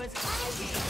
was hiding.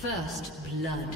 First blood.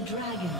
The dragon.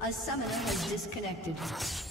A summoner has disconnected.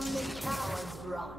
run.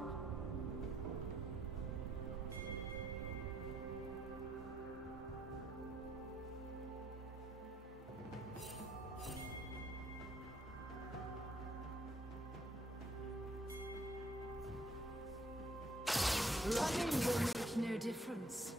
Running will make no difference.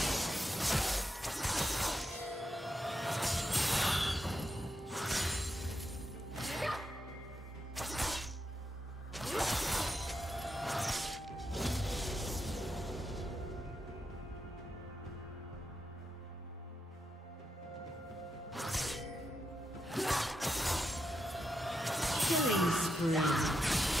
Killing spree.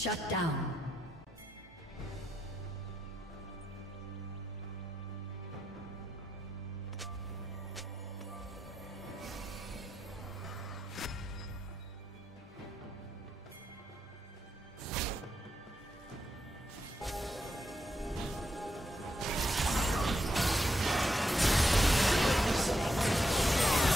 Shut down.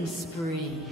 Killing spree.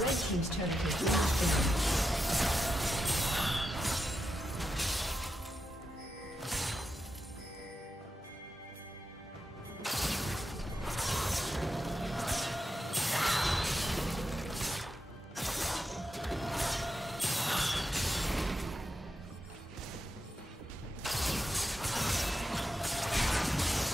Red team's.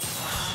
Dead.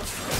Let's go.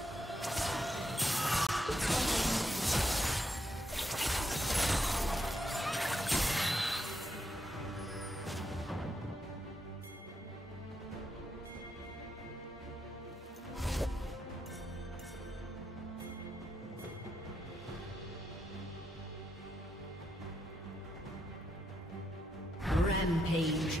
Rampage.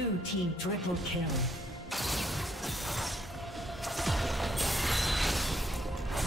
Blue team triple kill.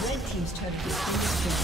Red team's turret has been.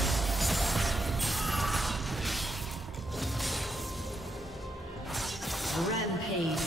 Rampage.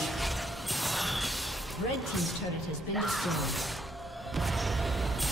Red team's turret has been destroyed.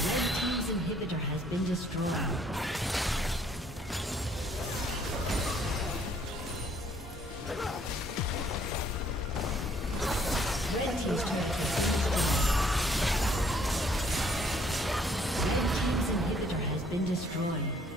Red team's inhibitor has been destroyed. Destroyed.